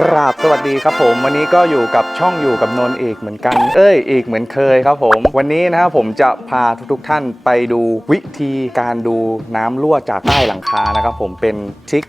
กราบสวัสดีครับผมวันนี้ก็อยู่กับช่องอยู่กับนนท์อีกเหมือนกัน เอ้ยอีกเหมือนเคยครับผม วันนี้นะครับผมจะพาทุกๆท่านไปดูวิธีการดูน้ำรั่วจากใต้หลังคานะครับผมเป็นทริค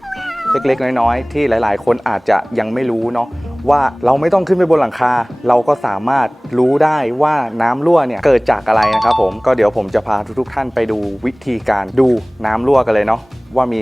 เล็กๆ น้อยๆ ที่หลายๆ คนอาจจะยังไม่รู้เนาะว่าเราไม่ต้องขึ้นไปบนหลังคา เราก็สามารถรู้ได้ว่าน้ำรั่วเนี่ยเกิดจากอะไรนะครับผมก็เดี๋ยวผมจะพาทุกๆ ท่านไปดูวิธีการดูน้ำรั่วกันเลยเนาะว่ามี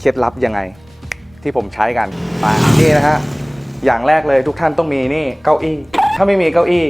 เคล็ดลับยังไง ที่ผมใช้กันมานี่นะฮะอย่างแรกเลยทุกท่านต้องมีนี่เก้าอี้ ถ้าไม่มีเก้าอี้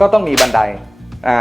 ก็ต้องมีบันไดอ่า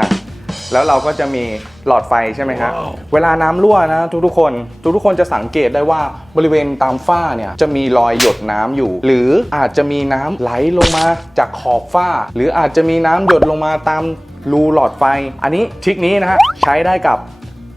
แล้วเราก็จะมีหลอดไฟใช่ไหมฮะเวลาน้ำรั่วนะทุกๆคน ทุกๆคนจะสังเกตได้ว่าบริเวณตามฝ้าเนี่ยจะมีรอยหยดน้ำอยู่ หรืออาจจะมีน้ำไหลลงมาจากขอบฝ้า หรืออาจจะมีน้ำหยดลงมาตามรูหลอดไฟ อันนี้ทริคนี้นะฮะใช้ได้กับ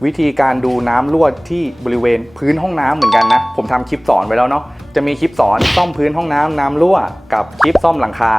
วิธีการดูน้ำรั่วที่บริเวณพื้นห้องน้ำเหมือนกันนะ ผมทำคลิปสอนไว้แล้วเนาะ จะมีคลิปสอนซ่อมพื้นห้องน้ำน้ำรั่ว กับคลิปซ่อมหลังคา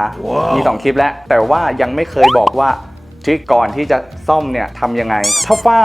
มี 2 คลิปแล้ว แต่ว่ายังไม่เคยบอกว่าทริคก่อนที่จะซ่อมเนี่ยทำยังไง ถ้าฝ้า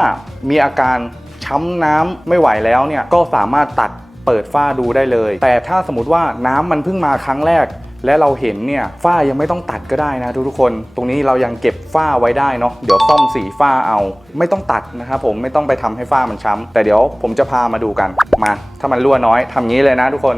มีอาการช้ำน้ำไม่ไหวแล้วเนี่ยก็สามารถตัดเปิดฝ้าดูได้เลย แต่ถ้าสมมติว่าน้ำมันเพิ่งมาครั้งแรก และเราเห็นเนี่ยฝ้ายังไม่ต้องตัดก็ได้นะทุกๆคน ตรงนี้เรายังเก็บฝ้าไว้ได้เนาะเดี๋ยวซ่อมสีฝ้าเอาไม่ต้องตัดนะครับผมไม่ต้องไปทำให้ฝ้ามันช้ำแต่เดี๋ยวผมจะพามาดูกันมาถ้ามันรั่วน้อยทำงี้เลยนะทุกคน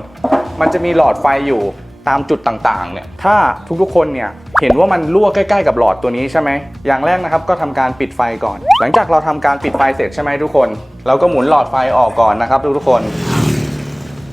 มันจะมีหลอดไฟอยู่ตามจุดต่างๆเนี่ยถ้าทุกๆคนเนี่ยเห็นว่ามันรั่วใกล้ๆกับหลอดตัวนี้ใช่ไหม อย่างแรกนะครับก็ทำการปิดไฟก่อน หลังจากเราทำการปิดไฟเสร็จใช่ไหมทุกคน เราก็หมุนหลอดไฟออกก่อนนะครับทุกๆคน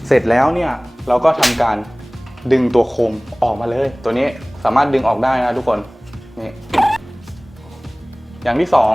เสร็จแล้วเนี่ยเราก็ทำการ ดึงตัวโคมออกมาเลย ตัวนี้สามารถดึงออกได้นะทุกคนนี่อย่างที่สอง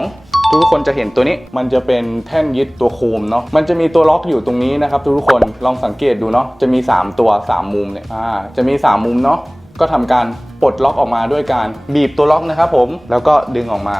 ทุกคนจะเห็นตัวนี้มันจะเป็นแท่นยึดตัวโคมเนาะมันจะมีตัวล็อกอยู่ตรงนี้นะครับ ทุกคนลองสังเกตดูเนาะจะมี 3 ตัว 3 มุมเนี่ยอ่าจะมี 3 มุมเนาะก็ทำการปลดล็อกออกมาด้วยการบีบตัวล็อกนะครับผมแล้วก็ดึงออกมา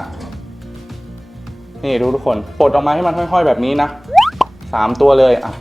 นี่ดูทุกคนปลดออกมาให้มันค่อย ๆ แบบนี้นะสามตัวเลยอะ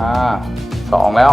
อ่าสองแล้ว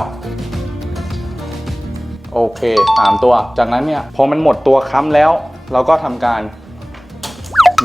โอเคสามตัว จากนั้นเนี่ยพอมันหมดตัวค้ำแล้ว เราก็ทำการ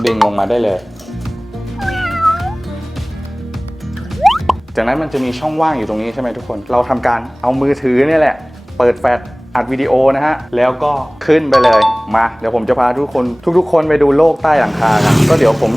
ดึงลงมาได้เลย จากนั้นมันจะมีช่องว่างอยู่ตรงนี้ใช่ไหมทุกคน เราทำการเอามือถือเนี่ยแหละ เปิดแฟลชอัดวิดีโอนะฮะ แล้วก็ขึ้นไปเลย มา เดี๋ยวผมจะพาทุกคน ทุก ๆ คนไปดูโลกใต้หลังคากันก็เดี๋ยวผม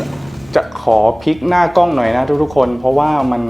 จะขอพลิกหน้ากล้องหน่อยนะทุกๆคน เพราะว่ามัน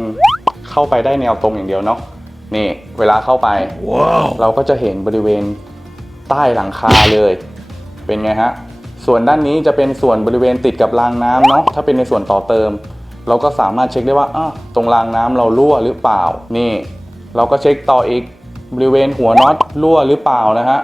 เข้าไปได้แนวตรงอย่างเดียวเนาะนี่เวลาเข้าไปเราก็จะเห็นบริเวณใต้หลังคาเลย เป็นไงฮะส่วนด้านนี้จะเป็นส่วนบริเวณติดกับรางน้ำเนาะถ้าเป็นในส่วนต่อเติม เราก็สามารถเช็คได้ว่าอ้าวตรงรางน้ำเรารั่วหรือเปล่า นี่ เราก็เช็คต่ออีกบริเวณหัวน็อตรั่วหรือเปล่านะฮะ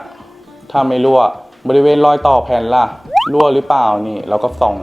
ถ้าไม่รั่วบริเวณรอยต่อแผ่นล่ะรั่วหรือเปล่านี่ เราก็ส่อง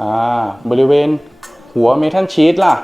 อ่าบริเวณ หัวเมทัลชีตล่ะ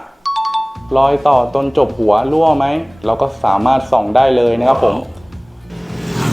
รอยต่อตนจบหัวรั่วไหม เราก็สามารถส่องได้เลยนะครับผม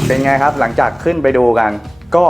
เป็นไงครับหลังจากขึ้นไปดูกัน ก็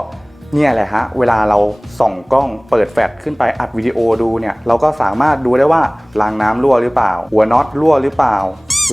เนี่ยแหละฮะ เวลาเราส่องกล้องเปิดแฟลชขึ้นไปอัดวิดีโอดูเนี่ย เราก็สามารถดูได้ว่ารางน้ำรั่วหรือเปล่า หัวน็อตรั่วหรือเปล่า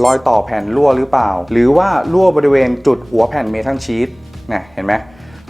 รอยต่อแผ่นรั่วหรือเปล่า หรือว่ารั่วบริเวณจุดหัวแผ่นเมทัลชีตเนี่ยเห็นไหม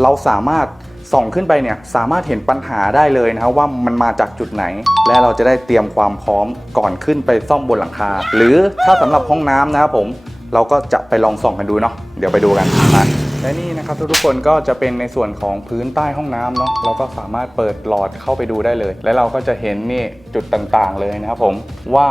เราสามารถ ส่องขึ้นไปเนี่ยสามารถเห็นปัญหาได้เลยนะครับว่ามันมาจากจุดไหน และเราจะได้เตรียมความพร้อมก่อนขึ้นไปซ่อมบนหลังคา หรือถ้าสำหรับห้องน้ำนะครับผมเราก็จะไปลองส่องกันดูเนาะเดี๋ยวไปดูกันมาและนี่นะครับทุกๆคนก็จะเป็นในส่วนของพื้นใต้ห้องน้ำเนาะเราก็สามารถเปิดหลอดเข้าไปดูได้เลย และเราก็จะเห็นนี่จุดต่างๆเลยนะครับผมว่า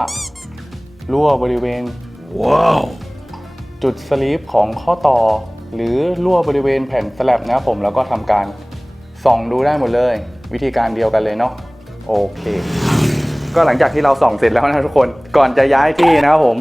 รั่วบริเวณจุดสลีปของข้อต่อ หรือรั่วบริเวณแผ่นสแลบนะครับผมแล้วก็ทำการ ส่องดูได้หมดเลย วิธีการเดียวกันเลยเนาะโอเค ก็หลังจากที่เราส่องเสร็จแล้วนะทุกคนก่อนจะย้ายที่นะครับผม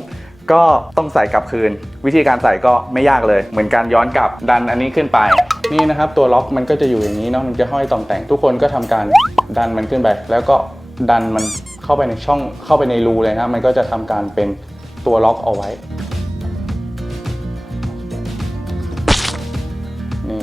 ก็ต้องใส่กลับคืน วิธีการใส่ก็ไม่ยากเลย เหมือนการย้อนกลับดันอันนี้ขึ้นไป นี่นะครับตัวล็อกมันก็จะอยู่อย่างนี้เนาะมันจะห้อยต่องแต่งทุกคนก็ทำการดันมันขึ้นไป แล้วก็ดันมันเข้าไปในช่องเข้าไปในรูเลยนะมันก็จะทำการเป็นตัวล็อกเอาไว้นี่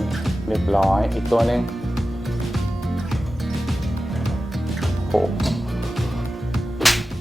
เรียบร้อยอีกตัวหนึ่ง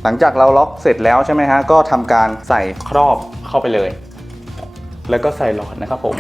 หลังจากเราล็อกเสร็จแล้วใช่ไหมฮะก็ทำการใส่ครอบเข้าไปเลย แล้วก็ใส่หลอดนะครับผม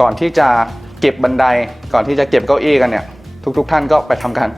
ก่อนที่จะเก็บบันไดก่อนที่จะเก็บเก้าอี้กันเนี่ย ทุกๆท่านก็ไปทำการ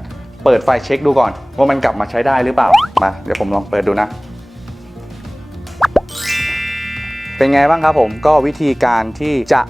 เปิดไฟเช็คดูก่อน ว่ามันกลับมาใช้ได้หรือเปล่ามาเดี๋ยวผมลองเปิดดูนะเป็นไงบ้างครับผมก็วิธีการที่จะ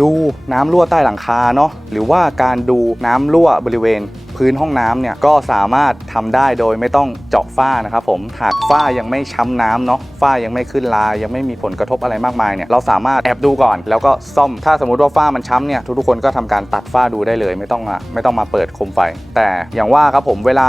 ดูน้ำรั่วใต้หลังคาเนาะหรือว่าการดูน้ำรั่วบริเวณ พื้นห้องน้ำเนี่ยก็สามารถทำได้โดยไม่ต้องเจาะฝ้านะครับผมหากฝ้ายังไม่ช้ำน้ำเนาะฝ้ายังไม่ขึ้นลายยังไม่มีผลกระทบอะไรมากมายเนี่ยเราสามารถแอบดูก่อน แล้วก็ซ่อมถ้าสมมติว่าฝ้ามันช้ำเนี่ยทุกๆคนก็ทำการตัดฝ้าดูได้เลย ไม่ต้องมาไม่ต้องมาเปิดโคมไฟ แต่อย่างว่าครับผมเวลา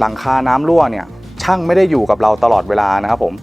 หลังคาน้ำรั่วเนี่ยช่างไม่ได้อยู่กับเราตลอดเวลานะครับผม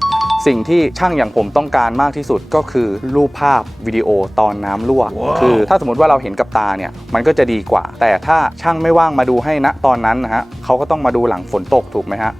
สิ่งที่ช่างอย่างผมต้องการมากที่สุดก็คือรูปภาพวิดีโอตอนน้ำรั่วคือถ้าสมมติว่าเราเห็นกับตาเนี่ยมันก็จะดีกว่า แต่ถ้าช่างไม่ว่างมาดูให้ณตอนนั้นนะฮะเขาก็ต้องมาดูหลังฝนตกถูกไหมฮะ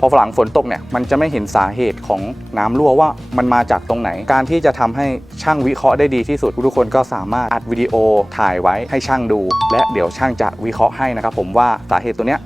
พอหลังฝนตกเนี่ยมันจะไม่เห็นสาเหตุของน้ำรั่วว่ามันมาจากตรงไหน การที่จะทำให้ช่างวิเคราะห์ได้ดีที่สุด ทุกคนก็สามารถอัดวิดีโอถ่ายไว้ให้ช่างดู และเดี๋ยวช่างจะวิเคราะห์ให้นะครับผมว่าสาเหตุตัวเนี้ย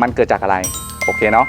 มันเกิดจากอะไร โอเคเนาะ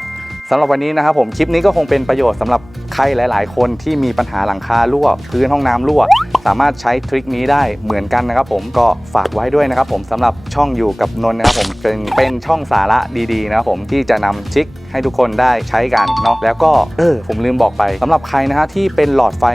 สำหรับวันนี้นะครับผมคลิปนี้ก็คงเป็นประโยชน์สำหรับใครหลาย ๆ คนที่มีปัญหาหลังคารั่ว พื้นห้องน้ำรั่ว สามารถใช้ทริคนี้ได้เหมือนกันนะครับผมก็ฝากไว้ด้วยนะครับผมสำหรับช่องอยู่กับนนท์นะครับผมเป็นเป็นช่องสาระดีๆนะครับผมที่จะนำทริคให้ทุกคนได้ใช้กันเนาะแล้วก็เออผมลืมบอกไปสำหรับใครนะฮะที่เป็นหลอดไฟ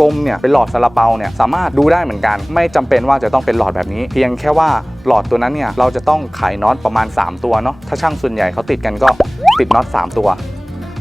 กลมๆเนี่ยเป็นหลอดซาลาเปาเนี่ยสามารถดูได้เหมือนกัน ไม่จำเป็นว่าจะต้องเป็นหลอดแบบนี้ เพียงแค่ว่าหลอดตัวนั้นเนี่ยเราจะต้องไขน็อตประมาณ 3 ตัวเนาะถ้าช่างส่วนใหญ่เขาติดกันก็ติดน็อต3 ตัว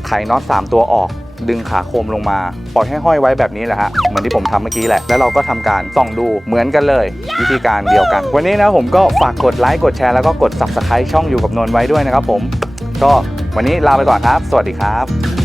ไขน็อต3 ตัวออก ดึงขาโคมลงมา ปล่อยให้ห้อยไว้แบบนี้แหละฮะ เหมือนที่ผมทำเมื่อกี้แหละ แล้วเราก็ทำการส่องดูเหมือนกันเลย วิธีการเดียวกัน วันนี้นะผมก็ฝากกดไลค์กดแชร์แล้วก็กด subscribe ช่องอยู่กับนนท์ไว้ด้วยนะครับผม ก็วันนี้ลาไปก่อนครับ สวัสดีครับ